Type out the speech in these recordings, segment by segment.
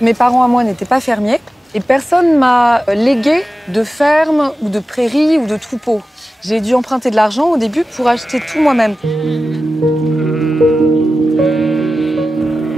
Mes parents à moi n'étaient pas fermiers et personne m'a légué de ferme ou de prairie ou de troupeau. J'ai dû emprunter de l'argent au début pour acheter tout moi-même.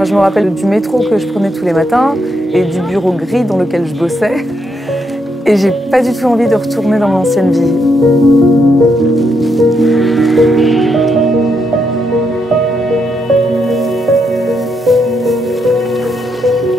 Je me rappelle du métro que je prenais tous les matins et du bureau gris dans lequel je bossais. Et j'ai pas du tout envie de retourner dans mon ancienne vie.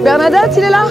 Bernadette, il est là?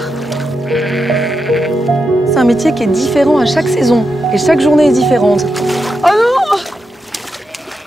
C'est un métier qui est différent à chaque saison et chaque journée est différente. Oh non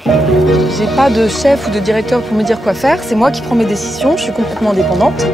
J'ai pas de chef ou de directeur pour me dire quoi faire, c'est moi qui prends mes décisions, je suis complètement indépendante.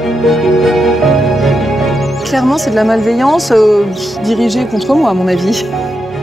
Clairement, c'est de la malveillance euh, dirigée contre moi, à mon avis.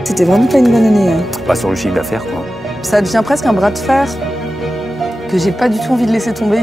C'était vraiment pas une bonne année. hein. Pas sur le chiffre d'affaires, quoi. Ça devient presque un bras de fer que j'ai pas du tout envie de laisser tomber.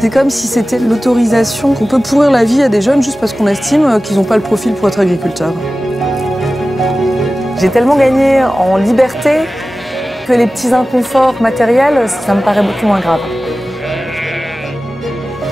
C'est comme si c'était l'autorisation qu'on peut pourrir la vie à des jeunes juste parce qu'on estime qu'ils n'ont pas le profil pour être agriculteurs. J'ai tellement gagné en liberté que les petits inconforts matériels, ça me paraît beaucoup moins grave.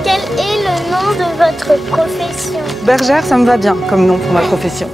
Quel est le nom de votre profession? Bergère, ça me va bien comme nom pour ma profession.